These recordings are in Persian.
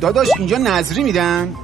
داداش اینجا نظری میدن؟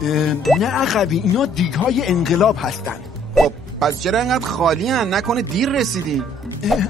نه عقبی اینا دیگ های انقلاب هستن. خب پس چرا اینقدر خالی هن؟ نکنه دیر رسیدی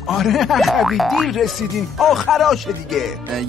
آره عقبی دیر رسیدیم. آخراشه دیگه.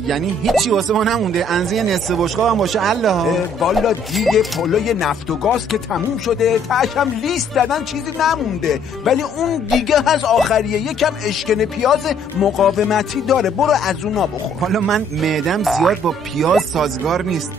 یعنی هیچی واسه ما نمونده. انزی نصف بشقاب هم باشه. الله. بالا دیگه پلوی نفت و گاز که تموم شده تاش هم لیست دادن چیزی نمونده. ولی اون دیگه هست آخریه یکم اشکن پیاز مقاومتی داره. برو از اونا بخور. حالا من معدم زیاد با پیاز سازگار نیست.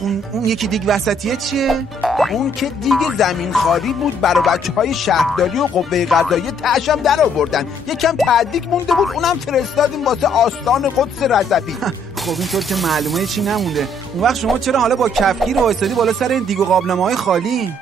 اون, اون یکی دیگ وسطیه چیه؟ اون که دیگه زمین خاری بود برای بچه های شهرداری و قوه قضایی تشم در آوردن. یکم تعدیق مونده بود اونم فرستادیم واسه آستان قدس رضوی خب اینطور که معلومه چی نمونده. اون وقت شما چرا حالا با کفگیر وایسادی بالا سر این دیگ و قابلمه های خالی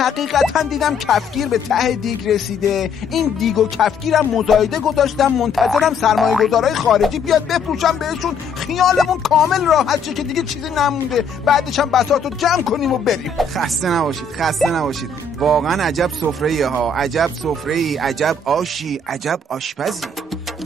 حقیقتا دیدم کفگیر به ته دیگ رسیده. این دیگ و کفگیرم مزایده گذاشتم منتظرم سرمایه گذارای خارجی بیاد بفروشم بهشون. خیالمون کامل راحت چه که دیگه چیزی نمونده. بعدش هم بساط رو جمع کنیم و بریم. خسته نباشید خسته نباشید. واقعا عجب سفره ها عجب سفره عجب آشی عجب آشپزی.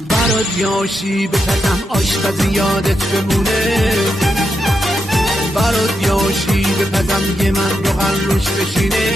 برات یاشی بپزم آشپزی یادت بمونه. برات یه من روغن روش بشینه.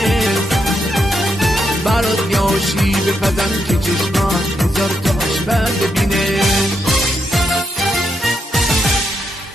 برات یاشی بپزم که چشمات ببینه